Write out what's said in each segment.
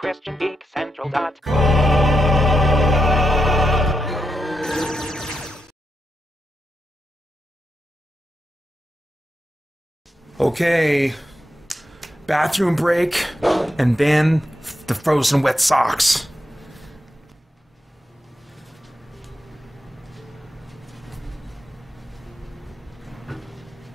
ChristianGeekCentral.com. Okay, bathroom break, and then the frozen wet socks.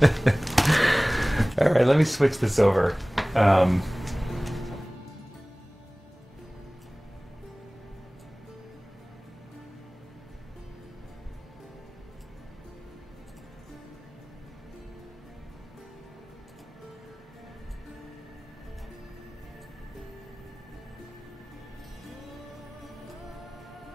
All right, let me switch this over. Um,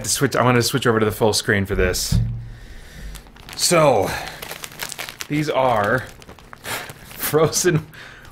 had to switch. I wanted to switch over to the full screen for this. So, these are frozen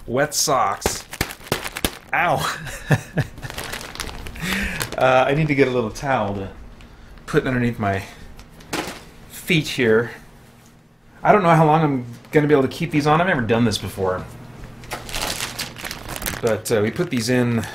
wet socks. Ow! uh, I need to get a little towel to put underneath my feet here. I don't know how long I'm going to be able to keep these on. I've never done this before. But uh, we put these in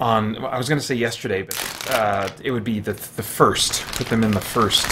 on I was going to say yesterday, but uh, it would be the the first. Put them in the first.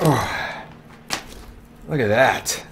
Oh, look at that.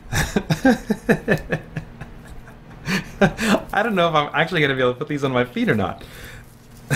I don't know if I'm actually going to be able to put these on my feet or not.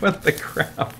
what the crap?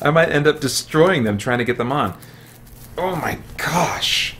I might end up destroying them trying to get them on. Oh my gosh.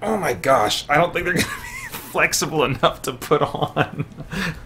Oh my gosh. I don't think they're going to be flexible enough to put on.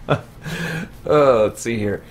oh, let's see here.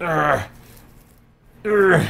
Urgh. Urgh.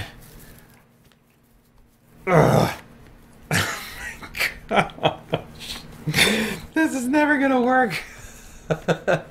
Oh my gosh. This is never gonna work.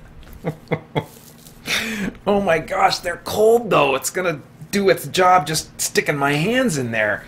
oh my gosh, they're cold though. It's gonna do its job just sticking my hands in there.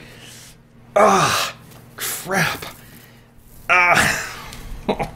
Ah, crap. Ah. Oh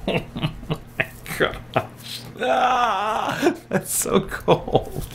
my gosh. Ah, that's so cold.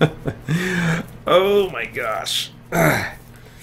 oh my gosh. Ugh.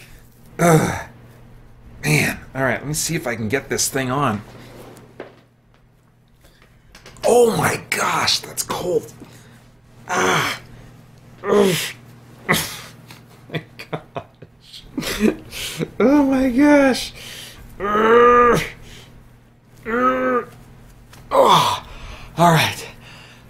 Ugh. Man. Alright, let me see if I can get this thing on. Oh my gosh, that's cold. Ah. Ugh. my gosh. oh my gosh. Ugh. Oh, all right.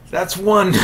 That's one.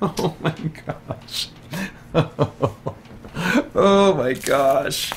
Oh my gosh. Oh, my gosh.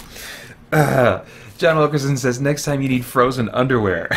Uh, John Wilkerson says next time you need frozen underwear.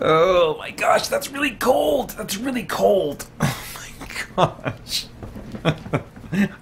oh my gosh, that's really cold. That's really cold. Oh my gosh.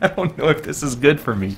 I don't know if this is good for me.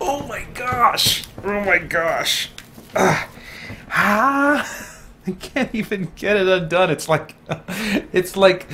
Oh my gosh. Oh my gosh. Uh, ah. I can't even get it undone. It's like, it's like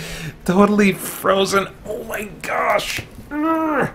totally frozen. Oh my gosh. Ugh.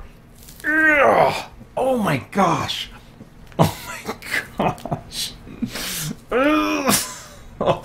Oh my gosh. Oh my gosh. Oh,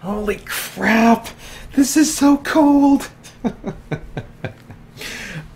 holy crap. This is so cold.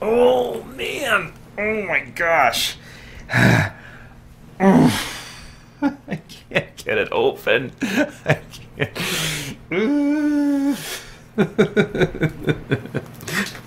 oh man. Oh my gosh. I can't get it open. I can't.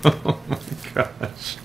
oh my gosh.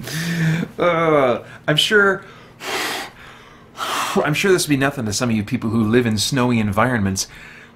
Uh, I'm sure. I'm sure this would be nothing to some of you people who live in snowy environments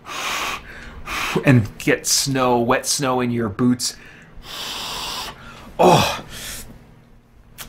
and get snow, wet snow in your boots. Oh,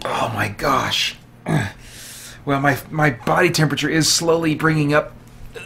oh my gosh. Well, my my body temperature is slowly bringing up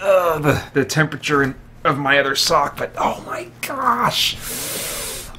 uh, the the temperature in, of my other sock, but oh my gosh,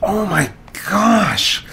oh my gosh.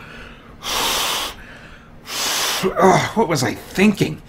Oh, what was I thinking?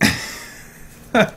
I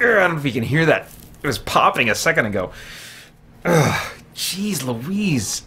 don't know if you can hear that. It was popping a second ago. Ugh, jeez Louise.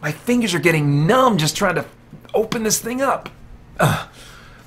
My fingers are getting numb just trying to open this thing up. Ugh.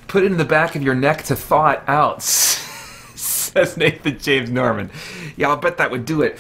Put it in the back of your neck to thaw it out, says Nathan James Norman. Yeah, I'll bet that would do it.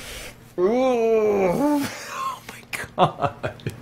Ooh. Oh my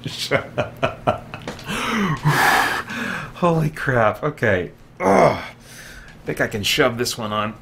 gosh. Holy crap. Okay. Ugh. I think I can shove this one on.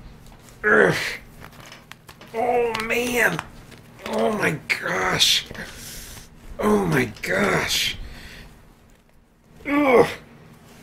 Ugh. Oh man. Oh my gosh. Oh my gosh. Ugh.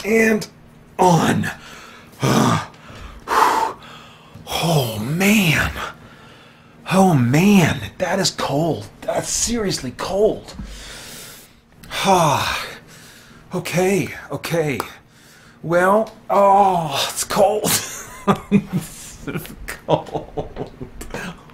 And on. Oh man. Oh man, that is cold. That's seriously cold. Ah. okay, okay. Well, oh, it's cold. it's cold.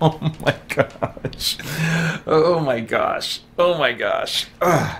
Oh my gosh. Oh my gosh. Oh my gosh. Ugh.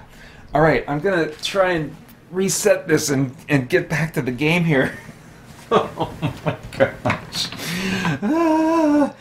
All right, I'm gonna try and reset this and, and get back to the game here. Oh my gosh. Ah.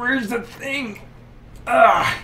Where's the thing? Ah.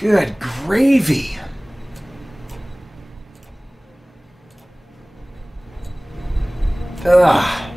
Good gravy. Ugh.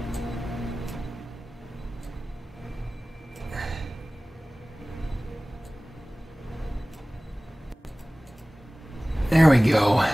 There we go.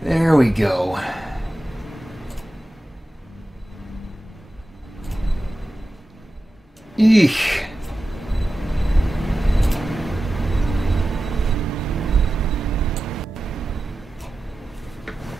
There we go. Eek.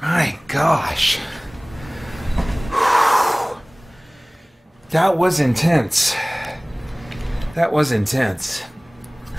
My gosh. Whew. That was intense. That was intense.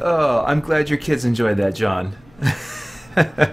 oh, I'm glad your kids enjoyed that, John. uh,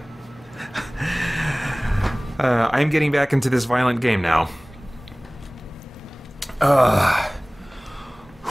I'm getting back into this violent game now. Uh,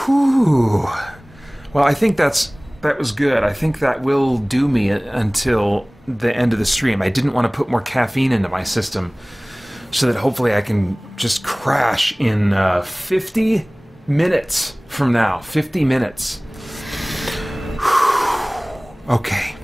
whew. Well, I think that's that was good. I think that will do me until the end of the stream. I didn't want to put more caffeine into my system so that hopefully I can just crash in uh, 50 minutes from now. 50 minutes. okay.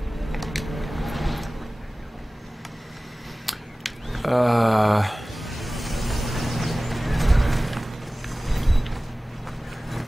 Uh,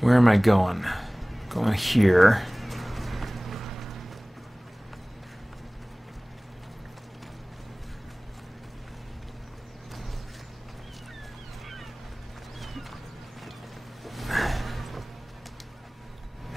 where am I going? Going here.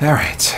All right.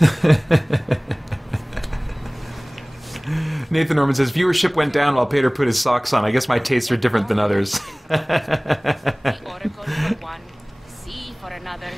Nathan Norman says viewership went down while Peter put his socks on. I guess my tastes are different than others. Oracle for one, C for another.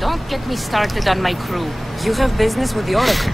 Don't get me started on my crew. You have business with the Oracle.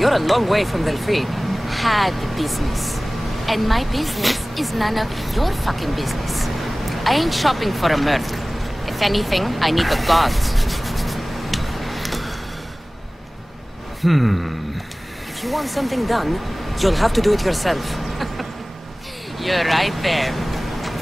You're a long way from Delphine. Had business. And my business is none of your fucking business. I ain't shopping for a merc. If anything, I need the gods. Hmm. If you want something done, you'll have to do it yourself. You're right there.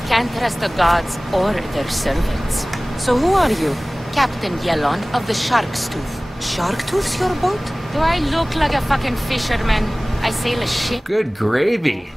Can't trust the gods or their servants. So who are you? Captain Yellon of the Shark's Tooth. Shark Tooth's your boat? Do I look like a fucking fisherman? I sail a ship. Good gravy.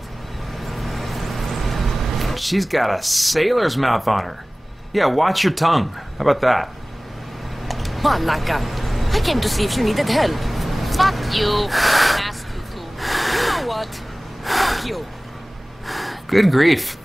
She's got a sailor's mouth on her. Yeah, watch your tongue. How about that? Malaka. Uh, I came to see if you needed help. Fuck you. Ask you to. You know what? Fuck you. Good grief.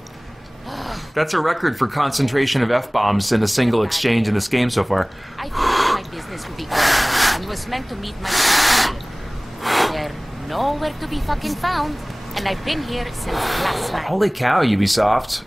That's a record for concentration of F bombs in a single exchange in this game so far. I thought my business would be Oracle and was meant to meet my here. They're nowhere to be fucking found, and I've been here since last night. Holy cow, Ubisoft.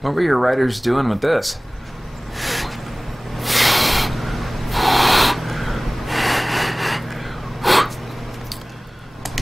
What were your writers doing with this?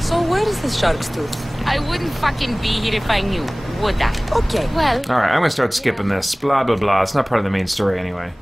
So where is the Shark's Tooth? I wouldn't fucking be here if I knew, would I? Okay. Well, Alright, I'm gonna start skipping this. Blah, blah, blah. It's not part of the main story anyway.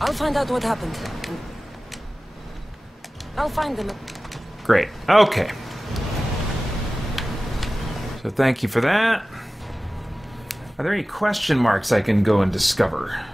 I'll find out what happened. I'll find them. Great. Okay. So thank you for that. Are there any question marks I can go and discover?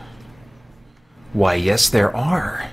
Why, yes, there are.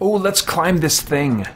Oh, let's climb this thing.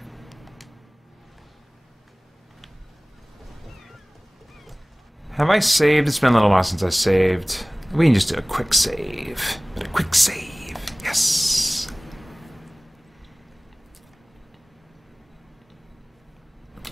Have I saved? It's been a little while since I saved. We can just do a quick save. A quick save. Yes.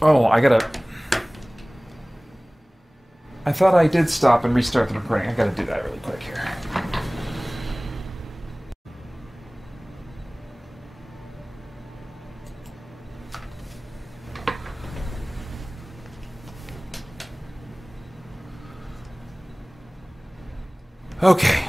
Oh, I gotta. I thought I did stop and restart the recording. I gotta do that really quick here. Okay.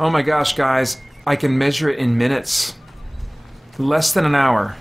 Oh my gosh, guys. I can measure it in minutes. Less than an hour.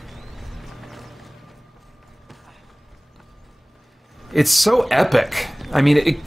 It's so epic. I mean, it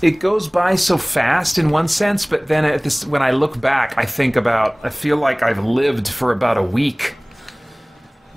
it goes by so fast in one sense, but then at this, when I look back, I think about. I feel like I've lived for about a week.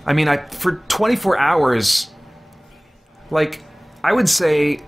I mean, I for 24 hours. Like, I would say,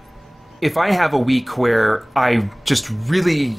if I have a week where I just really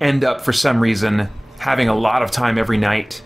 end up for some reason having a lot of time every night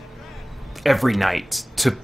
every night to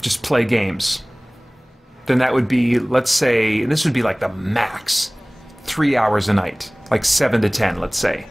just play games, then that would be, let's say, this would be like the max three hours a night, like seven to ten, let's say.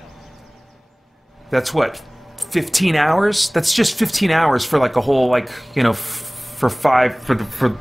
That's what, 15 hours? That's just 15 hours for like a whole, like, you know, for five, for the, for,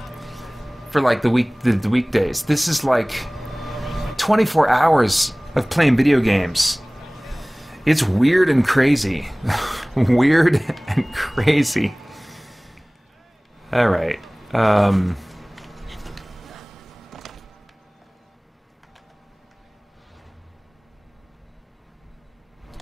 for like the week, the, the weekdays. This is like 24 hours of playing video games. It's weird and crazy. weird and crazy. All right. Um,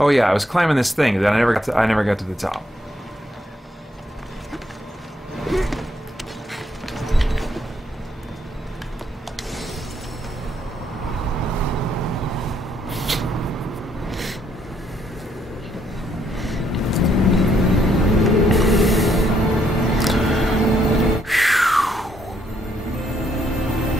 oh yeah, I was climbing this thing that I never got to, I never got to the top.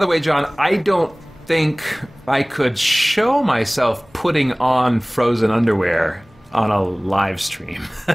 The way, John, I don't think I could show myself putting on frozen underwear on a live stream.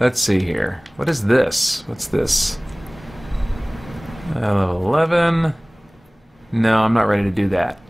Let's see here. What is this? What's this? Uh, level 11. No, I'm not ready to do that.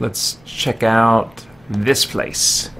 Let's check out this place.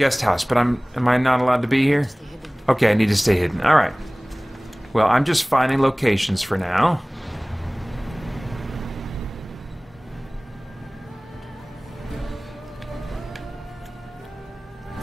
Guest house, but I'm am I not allowed to be here? Okay, I need to stay hidden. All right. Well, I'm just finding locations for now.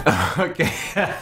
Okay.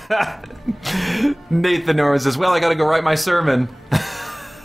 Nathan Norman says, "Well, I got to go write my sermon."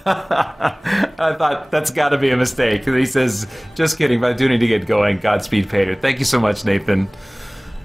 I thought that's got to be a mistake. He says, "Just kidding, but I do need to get going." Godspeed, Pater. Thank you so much, Nathan.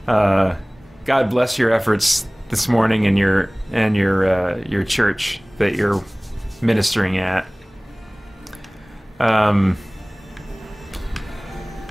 Uh, God bless your efforts this morning in your and your uh, your church that you're ministering at. Um.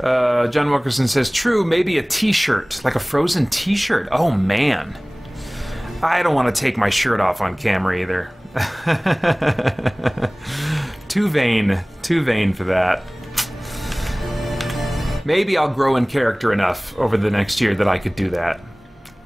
Uh, John Wilkerson says, "True, maybe a T-shirt, like a frozen T-shirt." Oh man, I don't want to take my shirt off on camera either. too vain, too vain for that. Maybe I'll grow in character enough over the next year that I could do that,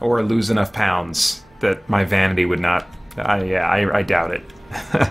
or lose enough pounds that my vanity would not. I yeah, I, I doubt it.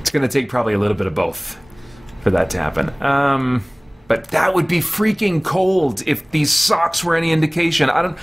it's going to take probably a little bit of both for that to happen. Um, but that would be freaking cold if these socks were any indication. I don't.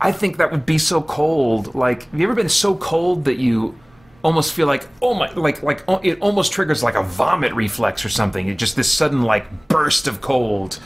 I think that would be so cold. Like, have you ever been so cold that you almost feel like, oh my, like, like oh, it almost triggers like a vomit reflex or something. It just this sudden like burst of cold.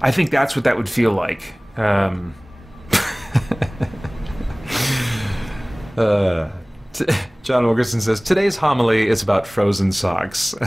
I think that's what that would feel like. Um, uh, t- John Wilkerson says today's homily is about frozen socks.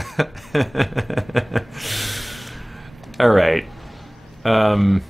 All right. Um,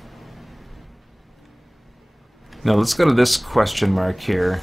now let's go to this question mark here.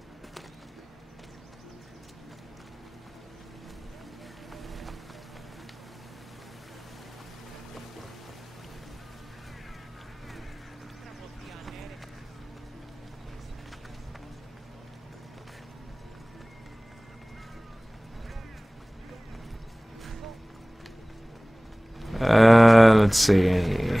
Uh, let's see.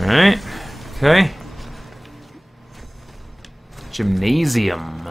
Alright. Okay. Gymnasium.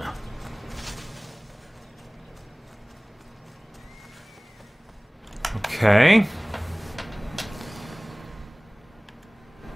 Okay.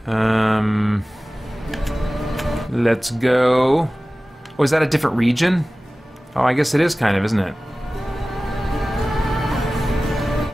Um. Let's go. Oh, is that a different region? Oh, I guess it is kind of, isn't it?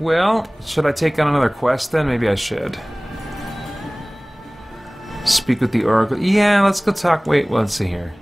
Well, should I take on another quest then? Maybe I should. Speak with the Oracle. Yeah, let's go talk. Wait, well, let's see here.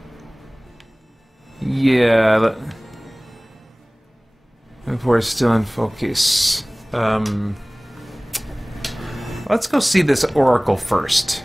Yeah. Let... We're still in focus. Um, let's go see this Oracle first.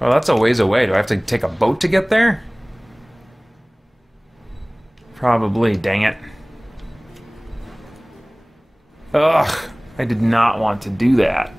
Oh, that's a ways away. Do I have to take a boat to get there? Probably, dang it. Ugh, I did not want to do that.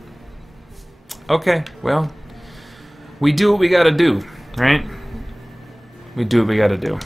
Okay, well, we do what we gotta do, right? We do what we gotta do.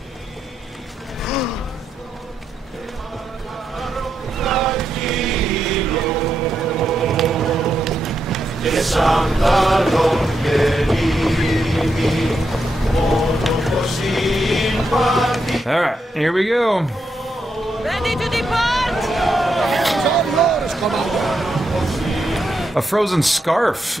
A frozen scarf.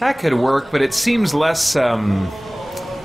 That could work, but it seems less. Um,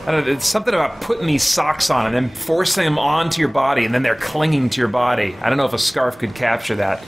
I don't know. It's something about putting these socks on and then forcing them onto your body, and then they're clinging to your body. I don't know if a scarf could capture that.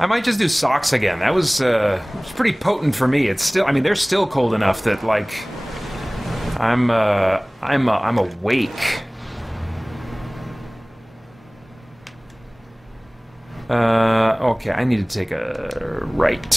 I might just do socks again. That was uh, it's pretty potent for me. It's still. I mean, they're still cold enough that like. I'm uh, I'm uh, I'm awake. Uh, okay, I need to take a right.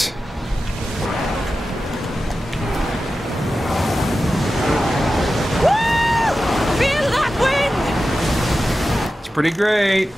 Feel that wind! It's pretty great.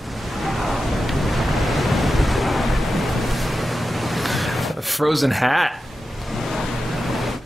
A frozen hat.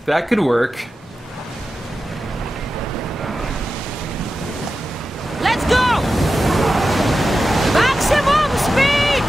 That could work. Let's go! Maximum speed!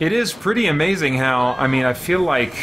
It is pretty amazing how, I mean, I feel like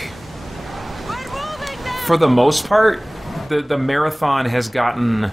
for the most part, the, the marathon has gotten.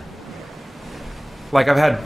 Like, I've had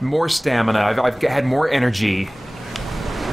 more stamina, I've, I've had more energy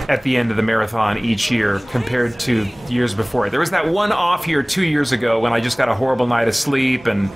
at the end of the marathon each year compared to years before. There was that one off year two years ago when I just got a horrible night of sleep and.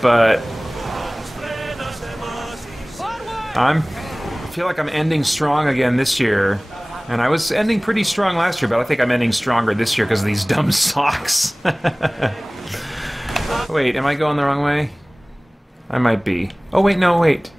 But. I'm. I feel like I'm ending strong again this year. And I was ending pretty strong last year, but I think I'm ending stronger this year because of these dumb socks. wait, am I going the wrong way? I might be. Oh, wait, no, wait.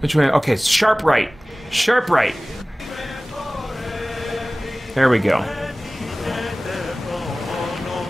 Which way? Okay, sharp right. Sharp right. There we go.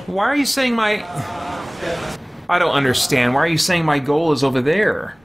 Why are you saying my... I don't understand. Why are you saying my goal is over there?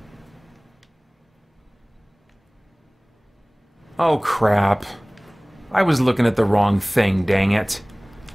Oh, crap. I was looking at the wrong thing, dang it.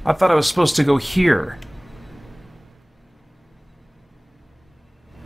I thought I was supposed to go here.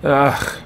Ugh.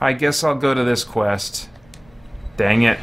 I guess I'll go to this quest. Dang it.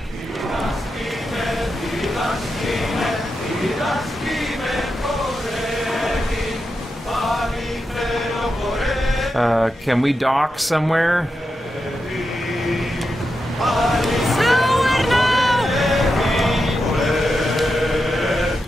Uh, can we dock somewhere?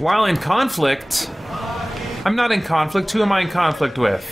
While in conflict, I'm not in conflict. Who am I in conflict with?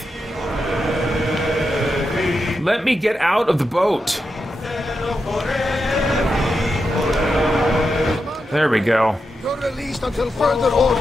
Let me get out of the boat. There we go. You're released until further orders.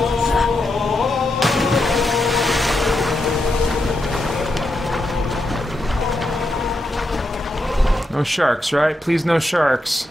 No sharks, right? Please, no sharks.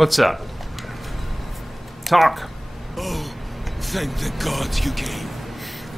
What's up? Talk. Oh, Thank the gods you came.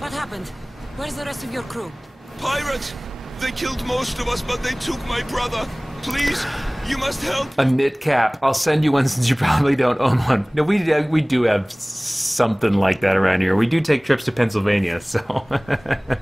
What happened? Where's the rest of your crew? Pirates! They killed most of us, but they took my brother. Please, you must help. A knit cap. I'll send you one since you probably don't own one. No, we do- we do have something like that around here. We do take trips to Pennsylvania, so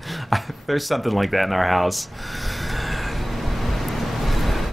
there's something like that in our house.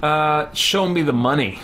Uh, show me the money.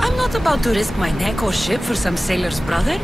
I'm not about to risk my neck or ship for some sailor's brother.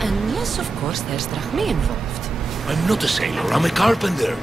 Unless, of course, there's drachmae involved. I'm not a sailor, I'm a carpenter.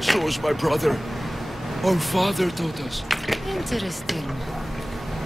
So is my brother. Our father taught us. Interesting.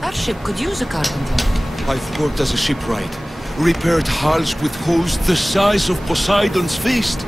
Our ship could use a carpenter. I've worked as a shipwright, repaired hulls with holes the size of Poseidon's fist.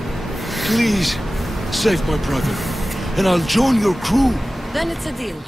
Please, save my brother, and I'll join your crew. Then it's a deal.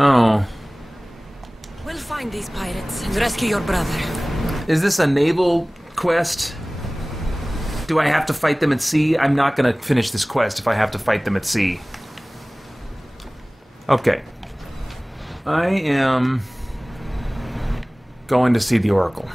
Oh. We'll find these pirates and rescue your brother. Is this a naval quest? Do I have to fight them at sea? I'm not gonna finish this quest if I have to fight them at sea. Okay. I am going to see the Oracle.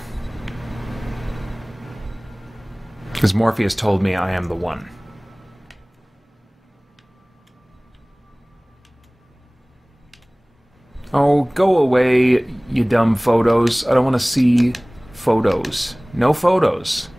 Because Morpheus told me I am the one. Oh, go away, you dumb photos. I don't want to see photos. No photos.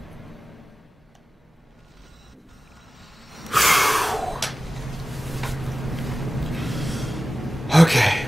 okay.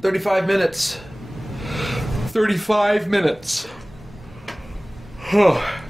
35 minutes. 35 minutes. Oh.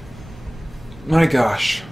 My gosh.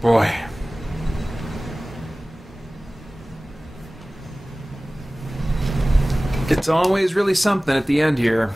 Boy. It's always really something at the end here.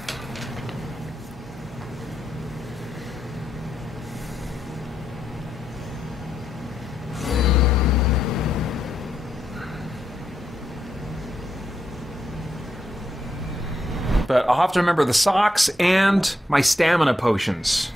But I'll have to remember the socks and my stamina potions,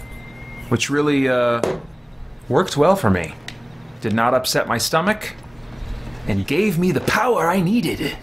which really uh, worked well for me. Did not upset my stomach and gave me the power I needed.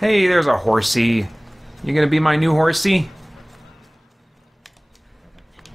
Hey, there's a horsey. You gonna be my new horsey?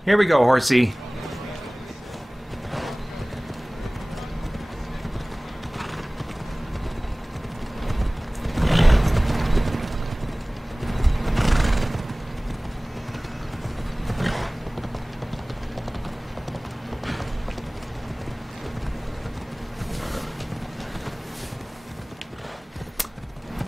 Here we go, horsey.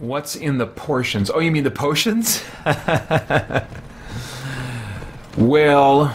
What's in the portions? Oh, you mean the potions? well,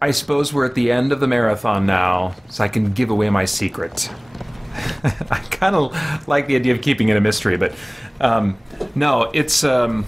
I suppose we're at the end of the marathon now, so I can give away my secret. I kind of like the idea of keeping it a mystery, but um, no, it's um,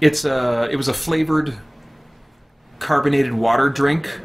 it's uh, it was a flavored carbonated water drink,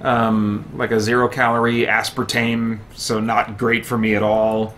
um, like a zero calorie aspartame, so not great for me at all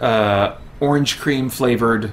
uh, orange cream flavored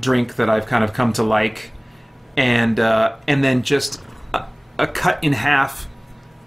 drink that I've kind of come to like, and uh, and then just a, cut in half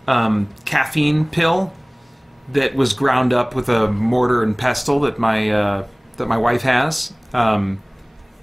um, caffeine pill that was ground up with a mortar and pestle that my uh, that my wife has, um,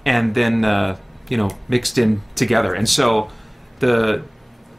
and then uh, you know mixed in together. And so the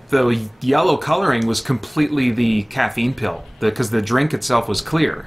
the yellow coloring was completely the caffeine pill because the, the drink itself was clear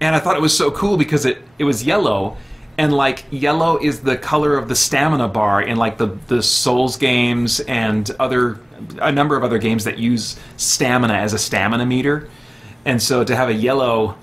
and I thought it was so cool because it it was yellow, and like yellow is the color of the stamina bar in like the the Souls games and other a number of other games that use stamina as a stamina meter, and so to have a yellow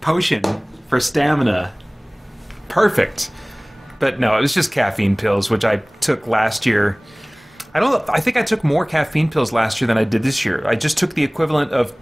potion for stamina, perfect. But no, it was just caffeine pills, which I took last year. I don't. I think I took more caffeine pills last year than I did this year. I just took the equivalent of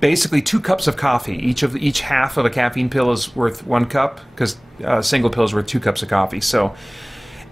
basically two cups of coffee. Each of each half of a caffeine pill is worth one cup because uh, single pill is worth two cups of coffee. So,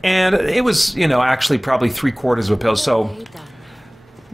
and it was you know actually probably three quarters of a pill. So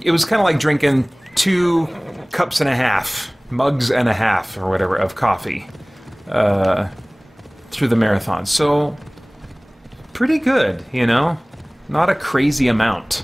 it was kind of like drinking two cups and a half, mugs and a half or whatever of coffee uh, through the marathon. So pretty good, you know, not a crazy amount.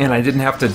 and I didn't have to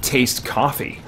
taste coffee.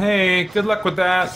hey, good luck with that.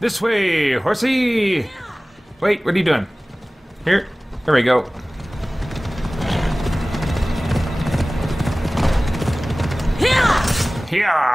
This way, horsey! Wait, what are you doing? Here, here we go. Here!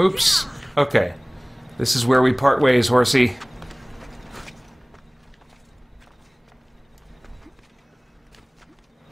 Oops. Okay. This is where we part ways, horsey.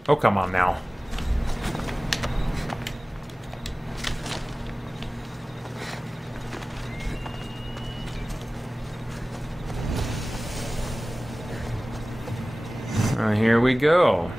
Oh, come on now. Uh, here we go.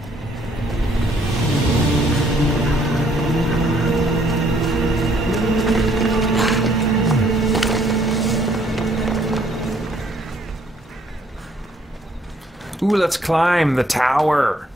Ooh, let's climb the tower.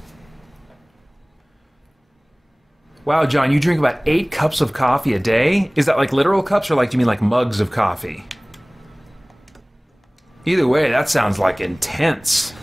Wow, John, you drink about eight cups of coffee a day? Is that like literal cups or like, do you mean like mugs of coffee? Either way, that sounds like intense.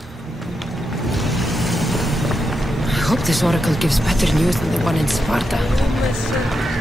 I hope this oracle gives better news than the one in Sparta.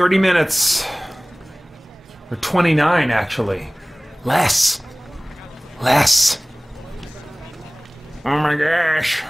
Thirty minutes. Or 29, actually. Less. Less. Oh my gosh.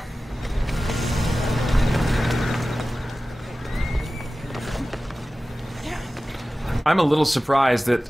I'm a little surprised that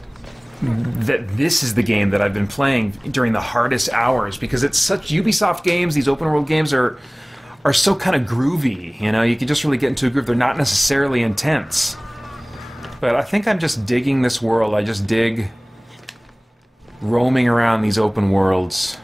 that this is the game that I've been playing during the hardest hours because it's such Ubisoft games. These open world games are are so kind of groovy. You know, you can just really get into a groove. They're not necessarily intense. But I think I'm just digging this world. I just dig roaming around these open worlds.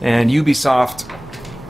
And Ubisoft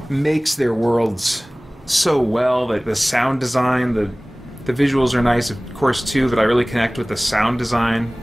makes their worlds so well. that the sound design, the the visuals are nice, of course, too. But I really connect with the sound design.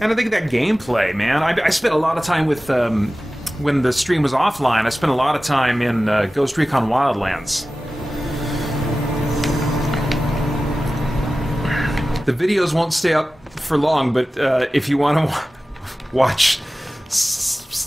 And I think that gameplay, man. I, I spent a lot of time with um, when the stream was offline. I spent a lot of time in uh, Ghost Recon Wildlands. The videos won't stay up for long, but uh, if you want to watch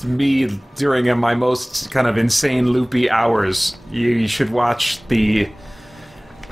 me during uh, my most kind of insane loopy hours, you, you should watch the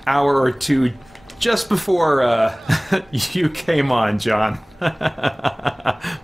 hour or two just before uh, you came on, John.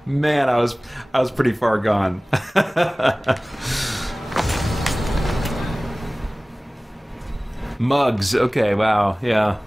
Man, I was I was pretty far gone. Mugs. Okay. Wow. Yeah.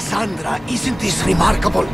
Kassandra, isn't this remarkable?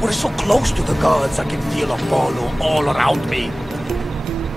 We're so close to the gods, I can feel Apollo all around me.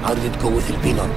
How did it go with Elpenor?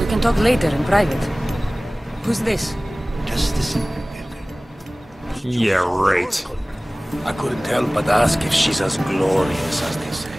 We can talk later in private. Who's this? Just a simple. Yeah. Right. I couldn't help but ask if she's as glorious as they say.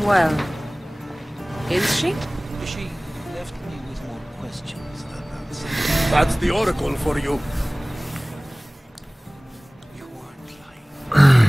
Well, is she? She left me with more questions than answers. That's the oracle for you. You Uh,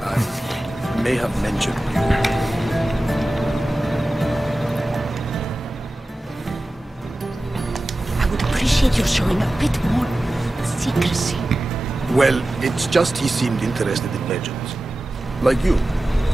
I may have mentioned you. I would appreciate your showing a bit more secrecy. Well, it's just he seemed interested in legends. Like you.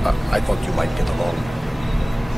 I, I thought you might get along.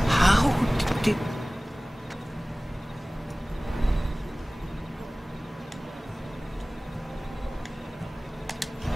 How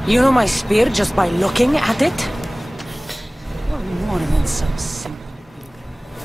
You know my spear just by looking at it? You're more than some simple.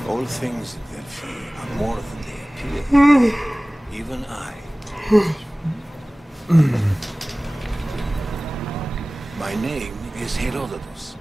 All things in Delphi are more than they appear. Even I. My name is Herodotus.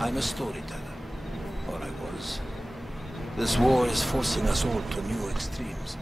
I'm a storyteller. Or I was. This war is forcing us all to new extremes.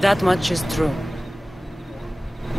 That much is true.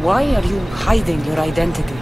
Why are you hiding your identity?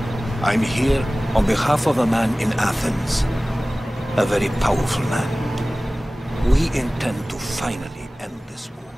I'm here on behalf of a man in Athens. A very powerful man. We intend to finally end this war.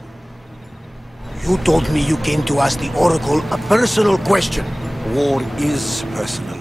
You told me you came to ask the Oracle a personal question. War is personal,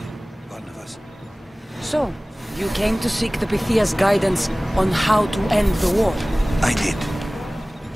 Barnabas. So, you came to seek the Pythia's guidance on how to end the war. I did.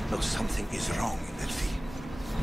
Though something is wrong in Delphi.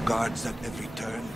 Guards at every turn,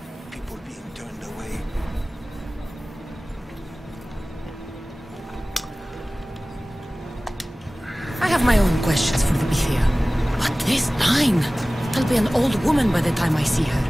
I have my own questions for the Pythia. But this nine, I'll be an old woman by the time I see her.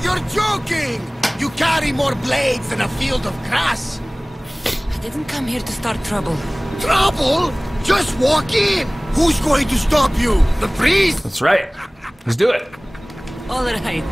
You're joking! You carry more blades than a field of grass! I didn't come here to start trouble. Trouble? Just walk in! Who's going to stop you? The priest? That's right. Let's do it. All right.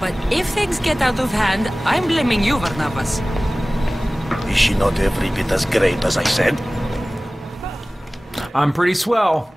But if things get out of hand, I'm blaming you, Varnavas. Is she not every bit as great as I said? I'm pretty swell.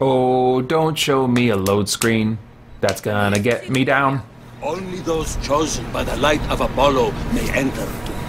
Oh, don't show me a load screen. That's gonna get me down. Only those chosen by the light of Apollo may enter.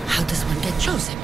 How does one get chosen?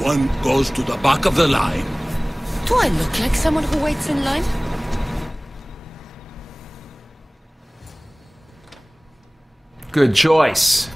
One goes to the back of the line. Do I look like someone who waits in line? Good choice.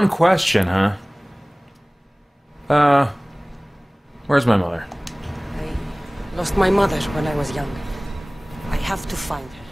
One question, huh? Uh, where's my mother? I lost my mother when I was young. I have to find her.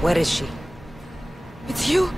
Where is she? It's you!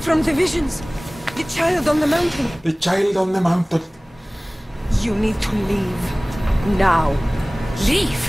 From the visions! The child on the mountain! The child on the mountain. You need to leave. Now. Leave?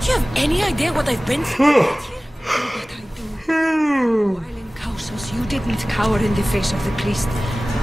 Do you have any idea what I've been through? but I do. Kausos, you didn't cower in the face of the priest.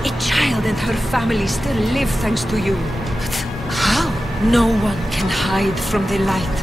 A child and her family still live thanks to you. But how? No one can hide from the light.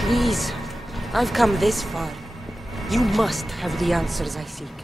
Please. I've come this far. You must have the answers I seek.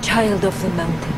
Child of the mountain.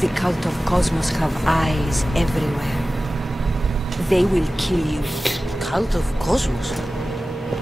The cult of Kosmos have eyes everywhere. They will kill you. Cult of Kosmos?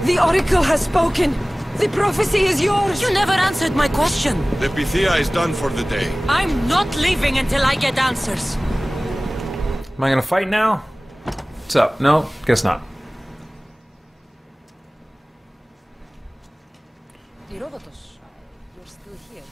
The Oracle has spoken! The prophecy is yours! You never answered my question! The Pythia is done for the day. I'm not leaving until I get answers! Am I gonna fight now? What's up? No, guess not. Herodotus, you're still here.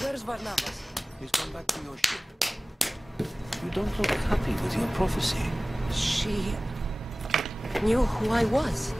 Where's Barnabas? He's gone back to your ship. You don't look happy with your prophecy. She knew who I was.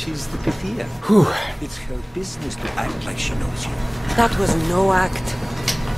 She's the Pythia. Whew. It's her business to act like she knows you. That was no act.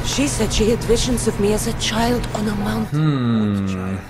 She said she had visions of me as a child on a mountain. Hmm. Child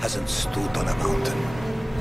hasn't stood on a mountain.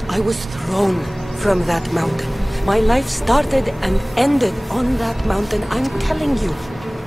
I was thrown from that mountain. My life started and ended on that mountain. I'm telling you.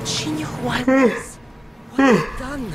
She knew who I was. Hmm. What I'd hmm. done.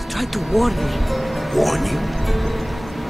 She tried to warn me. Warn you?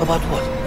About what?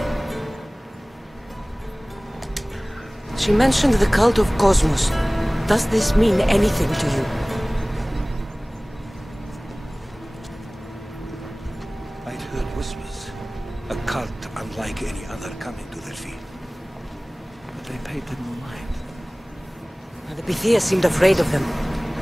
She mentioned the cult of Kosmos. Does this mean anything to you? I'd heard whispers. A cult unlike any other coming to their feet. But they paid them no mind. The Pythia seemed afraid of them.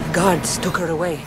The Guards took her away.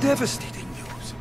Devastating news.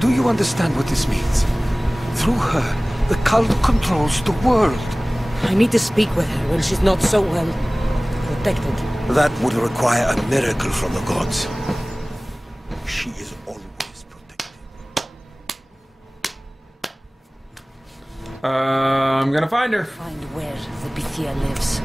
Do you understand what this means? Through her, the cult controls the world. I need to speak with her when she's not so well protected. That would require a miracle from the gods. She is always protected. Uh, I'm gonna find her. Find where the Pythia lives,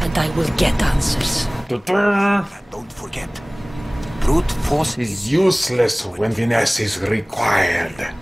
and I will get answers. And don't forget, brute force is useless when finesse is required.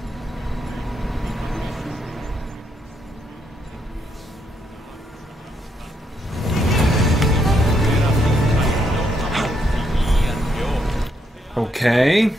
Okay.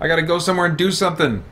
I gotta go somewhere and do something.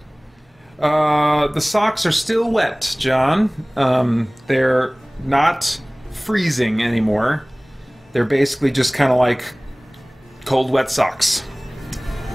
Uh, the socks are still wet, John. Um, they're not freezing anymore. They're basically just kind of like cold, wet socks.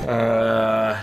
Uh,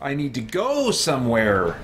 I need to go somewhere.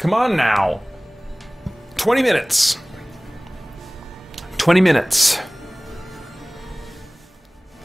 Come on now. 20 minutes. 20 minutes.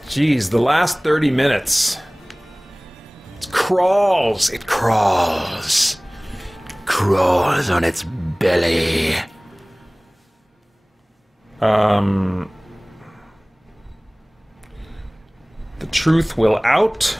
Jeez, the last 30 minutes. It crawls. It crawls. Crawls on its belly. Um. The truth will out.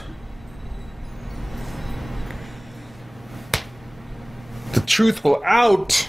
The truth will out.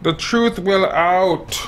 The truth will out.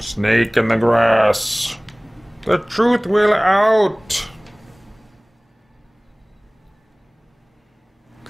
Snake in the grass. The truth will out.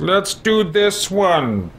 Let's do this one.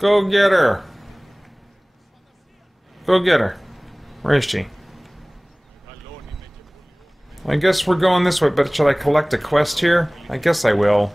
Go get her. Go get her. Where is she? I guess we're going this way, but should I collect a quest here? I guess I will.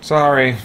Sorry.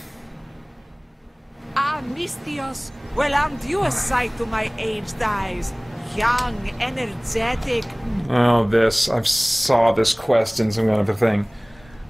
Ah, Misthios, well aren't you a sight to my aged eyes? young, energetic. Oh, this. I've saw this quest in some kind of a thing.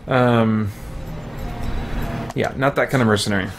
Um. Yeah, not that kind of mercenary.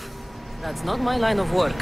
That's not my line of work.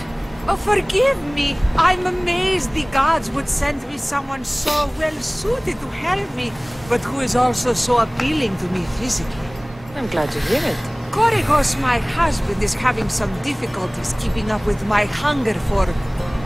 Oh, forgive me. I'm amazed the gods would send me someone so well suited to help me, but who is also so appealing to me physically. I'm glad to hear it. Korigos, my husband, is having some difficulties keeping up with my hunger for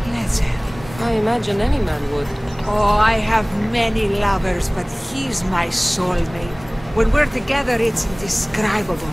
pleasure. I imagine any man would. Oh, I have many lovers, but he's my soulmate. When we're together, it's indescribable.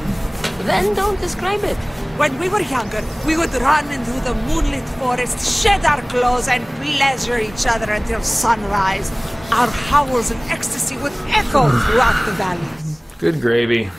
Then don't describe it. When we were younger, we would run into the moonlit forest, shed our clothes, and pleasure each other until sunrise. Our howls and ecstasy would echo throughout the valleys. Good gravy.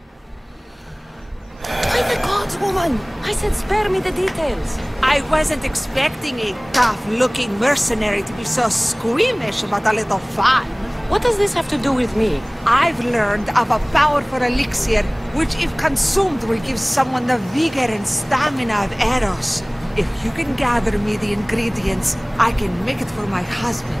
By the gods, woman! I said spare me the details. I wasn't expecting a tough-looking mercenary to be so squeamish about a little fun. What does this have to do with me? I've learned of a powerful elixir, which if consumed will give someone the vigor and stamina of Eros. If you can gather me the ingredients, I can make it for my husband.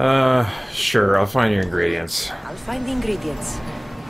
Uh, sure, I'll find your ingredients. I'll find the ingredients.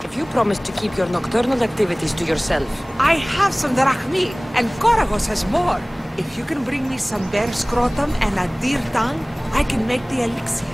If you promise to keep your nocturnal activities to yourself. I have some drachmae, and Koragos has more. If you can bring me some bear scrotum and a deer tongue, I can make the elixir.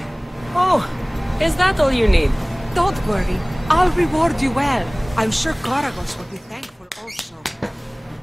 Oh, is that all you need? Don't worry, I'll reward you well. I'm sure Koragos will be thankful also.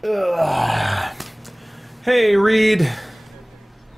Hey, Reed.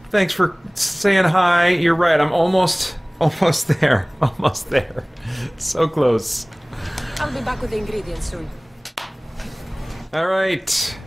Thanks for saying hi. You're right. I'm almost, almost there. Almost there. So close. I'll be back with the ingredients soon. All right.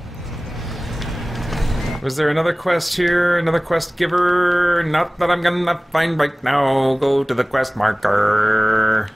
Was there another quest here? Another quest giver? Not that I'm gonna find right now. Go to the quest marker.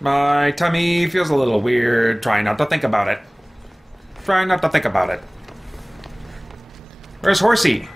My tummy feels a little weird. Try not to think about it. Try not to think about it. Where's Horsey?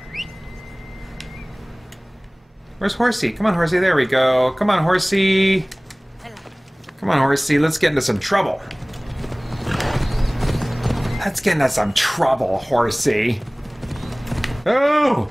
Where's Horsey? Come on, Horsey. There we go. Come on, Horsey. Come on, Horsey. Let's get into some trouble. Let's some trouble, Horsey. Oh!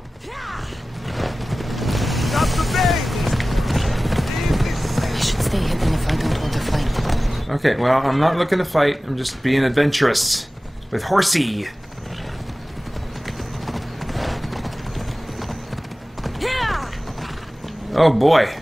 I should stay hidden if I don't want to fight. Okay, well, I'm not looking to fight. I'm just being adventurous with Horsey. Yeah! Oh boy.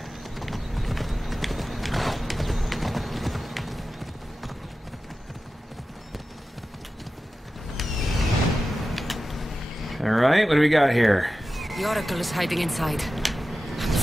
Alright, what do we got here? The Oracle is hiding inside.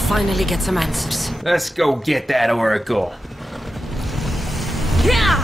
Finally get some answers. Let's go get that oracle. Yeah!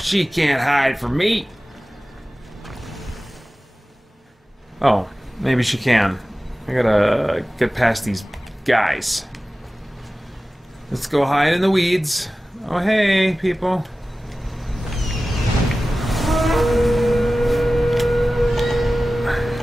She can't hide from me. Oh, maybe she can. I gotta get past these guys. Let's go hide in the weeds. Oh, hey, people.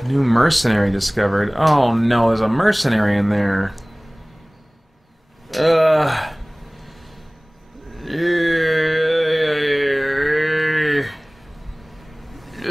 New mercenary discovered. Oh no, there's a mercenary in there. Ugh.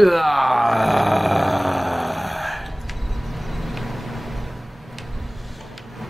Ah.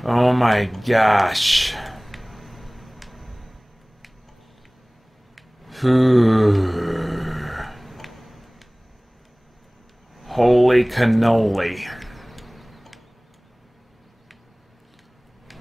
Oh my gosh. Hmm. Holy cannoli.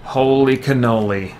Holy cannoli.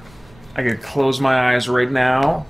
I could close my eyes right now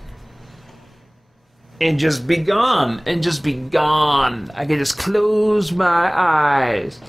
and just be gone and just be gone. I could just close my eyes.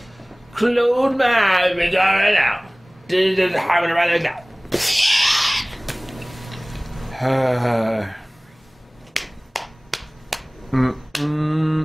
Close my eyes, be gone right now. Just having it right now. I'm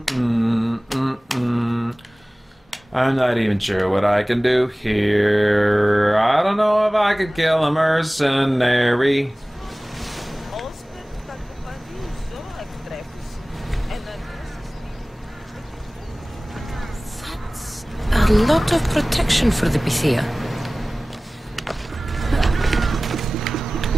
not even sure what I can do here. I don't know if I could kill a mercenary. That's a lot of protection for the Pythia.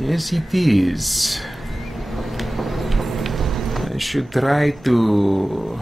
Yes, it is. Should try to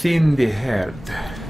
thin the herd.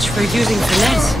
Much for using finesse.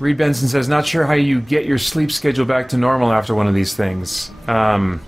Reed Benson says, not sure how you get your sleep schedule back to normal after one of these things. Um,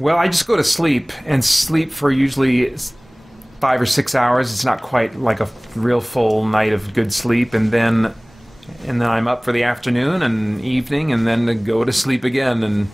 well, I just go to sleep and sleep for usually five or six hours. It's not quite like a real full night of good sleep, and then and then I'm up for the afternoon and evening, and then to go to sleep again. And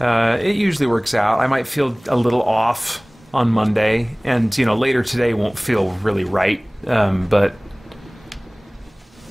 uh, it usually works out. I might feel a little off on Monday, and you know later today won't feel really right, um, but.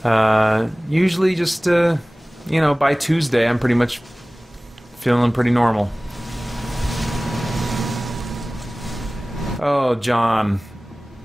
Uh, usually just, uh, you know, by Tuesday, I'm pretty much feeling pretty normal. Oh, John.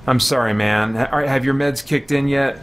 I'm sorry, man. Ha- Have your meds kicked in yet?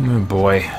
Oh boy.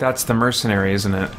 That's the mercenary, isn't it?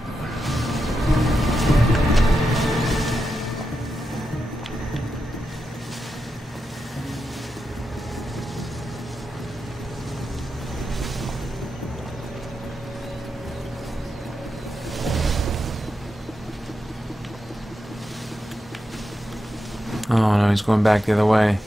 Oh no, he's going back the other way.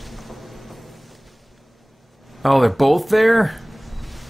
Oh, they're both there?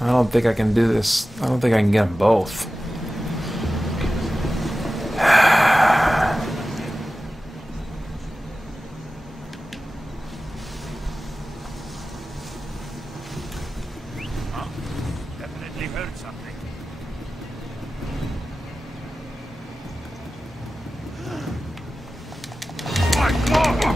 I don't think I can do this. I don't think I can get them both.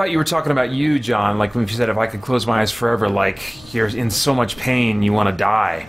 Thought you were talking about you, John. Like when you said if I could close my eyes forever, like you're in so much pain you want to die.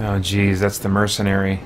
Oh, geez, that's the mercenary.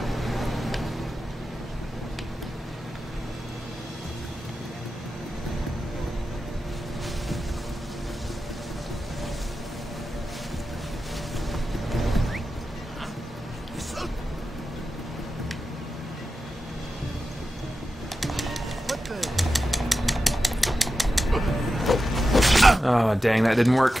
Dang, that didn't work.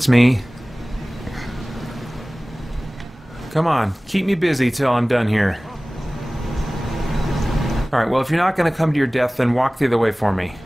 It's me. Come on, keep me busy till I'm done here. Alright, well, if you're not going to come to your death, then walk the other way for me.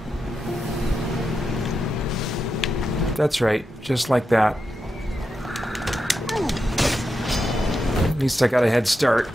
That's right, just like that. At least I got a head start.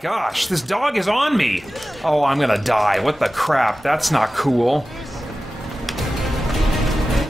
Gosh, this dog is on me! Oh, I'm gonna die. What the crap? That's not cool.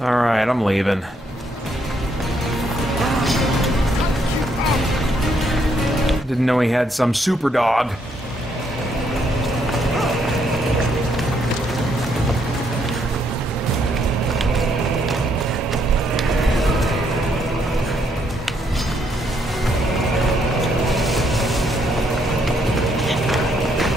Alright, I'm leaving. Didn't know he had some super dog.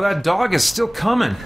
Oh, that dog is still coming.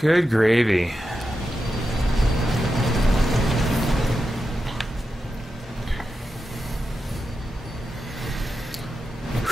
Good gravy.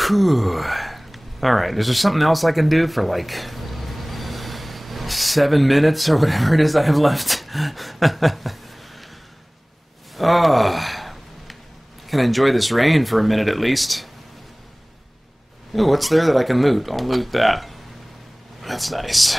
Whew. Alright, is there something else I can do for like seven minutes or whatever it is I have left? Ah. Can I enjoy this rain for a minute at least? Ooh, what's there that I can loot? I'll loot that. That's nice.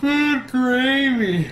Good gravy.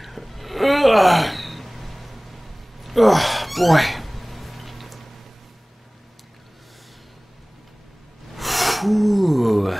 Ugh. Oh, boy. Whew.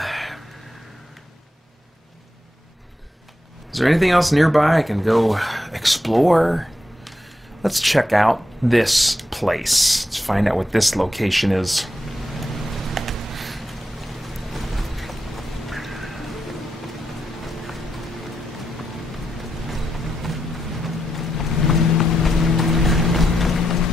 Is there anything else nearby I can go explore? Let's check out this place. Let's find out what this location is.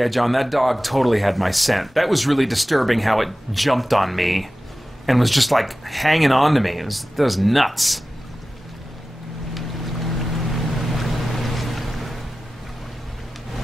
Yeah, John, that dog totally had my scent. That was really disturbing how it jumped on me and was just like hanging on to me. It was, that was nuts.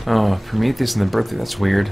Oh, Prometheus and the birthday, that's weird.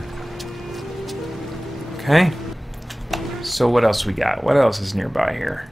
Okay. So what else we got? What else is nearby here?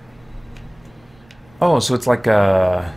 Oh, so it's like a...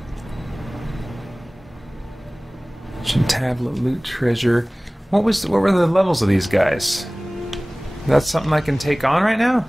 Tablet, loot, treasure... What was what were the levels of these guys? That's something I can take on right now?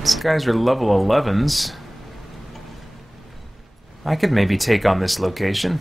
These guys are level 11s. I could maybe take on this location.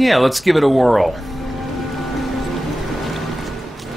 Yeah, let's give it a whirl.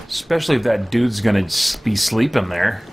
Especially if that dude's gonna be sleeping there.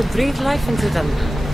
Could breathe life into them.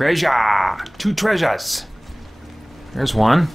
Treasure! Two treasures. There's one.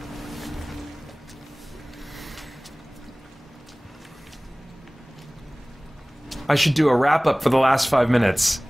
I should do a wrap up for the last five minutes.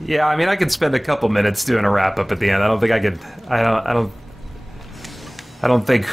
Yeah, I mean, I could spend a couple minutes doing a wrap up at the end. I don't think I could. I don't. I don't. I don't think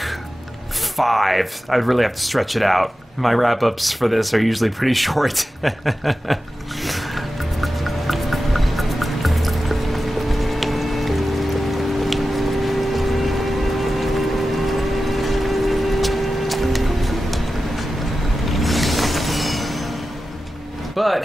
five. I'd really have to stretch it out. My wrap ups for this are usually pretty short.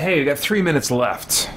Hey, we got three minutes left.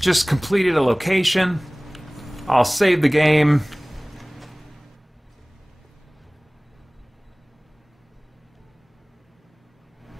Just completed a location. I'll save the game.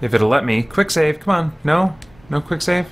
If it'll let me. Quick save, come on. No? No quick save?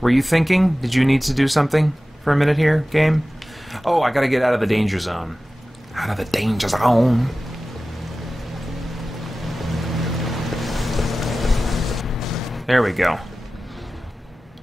Were you thinking? Did you need to do something for a minute here, game? Oh, I gotta get out of the danger zone. Out of the danger zone. There we go.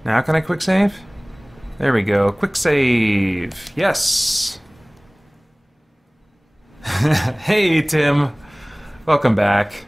Now can I quick save? There we go. Quick save. Yes. hey, Tim. Welcome back.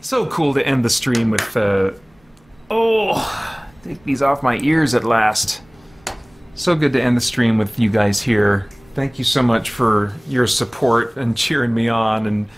So cool to end the stream with, uh... Oh! Take these off my ears at last. So good to end the stream with you guys here. Thank you so much for your support and cheering me on and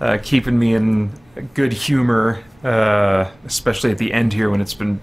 uh, keeping me in good humor, uh, especially at the end here when it's been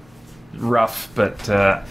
rough. But uh,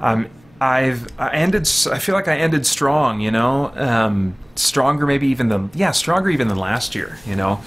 um, I've I ended. I feel like I ended strong. You know, um, stronger maybe even than yeah, stronger even than last year. You know,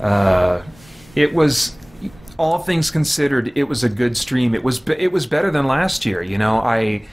uh, it was all things considered, it was a good stream. It was it was better than last year. You know, I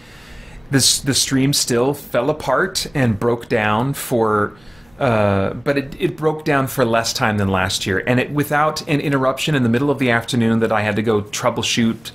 this the stream still fell apart and broke down for. Uh, but it, it broke down for less time than last year, and it without an interruption in the middle of the afternoon that I had to go troubleshoot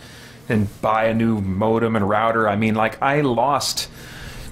and buy a new modem and router. I mean, like I lost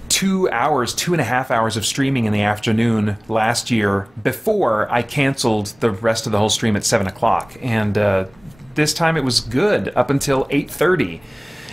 two hours, two and a half hours of streaming in the afternoon last year before I canceled the rest of the whole stream at seven o'clock, and uh, this time it was good up until eight thirty,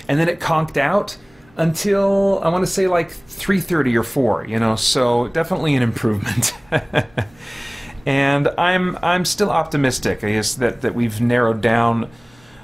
and then it conked out until I want to say like 3:30 or 4, you know. So definitely an improvement. and I'm I'm still optimistic. I guess that that we've narrowed down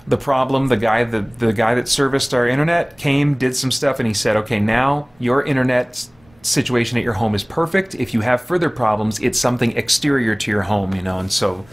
the problem. The guy the the guy that serviced our internet came, did some stuff, and he said, "Okay, now your internet situation at your home is perfect. If you have further problems, it's something exterior to your home, you know." And so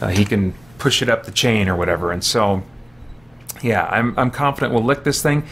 uh, he can push it up the chain or whatever. And so, yeah, I'm I'm confident we'll lick this thing.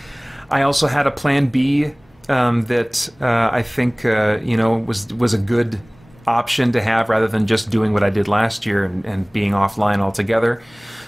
I also had a plan B um, that uh, I think uh, you know was was a good option to have rather than just doing what I did last year and, and being offline altogether.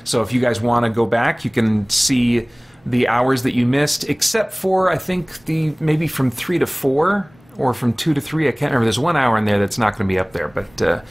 So if you guys want to go back, you can see the hours that you missed, except for I think the maybe from three to four or from two to three. I can't remember. There's one hour in there that's not going to be up there. But uh,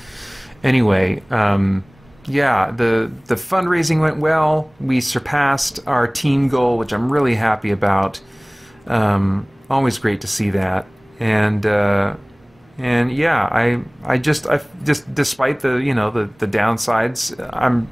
anyway, um, yeah, the the fundraising went well. We surpassed our team goal, which I'm really happy about. Um, always great to see that. And uh, and yeah, I I just I just despite the you know the the downsides, I'm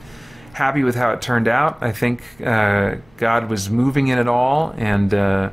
happy with how it turned out. I think uh, God was moving in it all, and uh,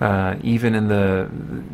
uh, even in the,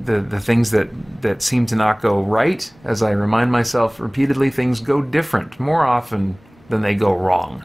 the the things that that seem to not go right, as I remind myself repeatedly, things go different more often than they go wrong.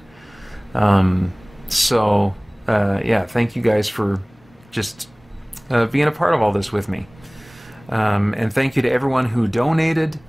Um, so uh, yeah, thank you guys for just uh, being a part of all this with me, um, and thank you to everyone who donated.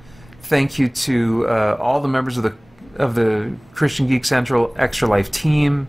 Thank you to uh, all the members of the of the Christian Geek Central Extra Life team.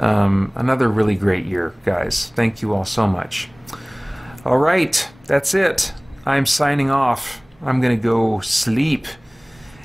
Um, another really great year, guys. Thank you all so much. All right, that's it. I'm signing off. I'm going to go sleep.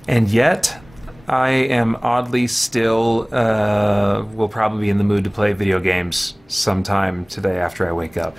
And yet, I am oddly still, uh, will probably be in the mood to play video games sometime today after I wake up.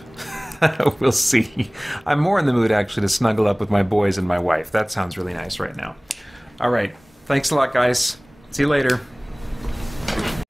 we'll see. I'm more in the mood actually to snuggle up with my boys and my wife. That sounds really nice right now. All right. Thanks a lot, guys. See you later.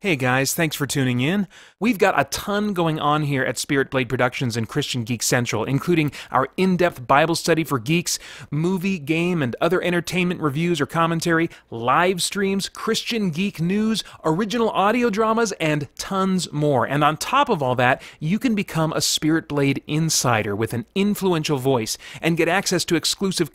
Hey guys, thanks for tuning in. We've got a ton going on here at Spirit Blade Productions and Christian Geek Central, including our in depth Bible study for geeks, movie, game, and other entertainment reviews or commentary, live streams, Christian geek news, original audio dramas, and tons more. And on top of all that, you can become a Spirit Blade insider with an influential voice and get access to exclusive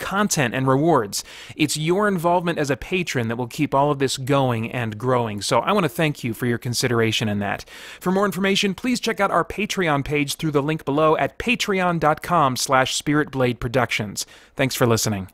content and rewards. It's your involvement as a patron that will keep all of this going and growing. So I want to thank you you for your consideration in that. For more information, please check out our Patreon page through the link below at patreon.com slash spiritblade productions. Thanks for listening.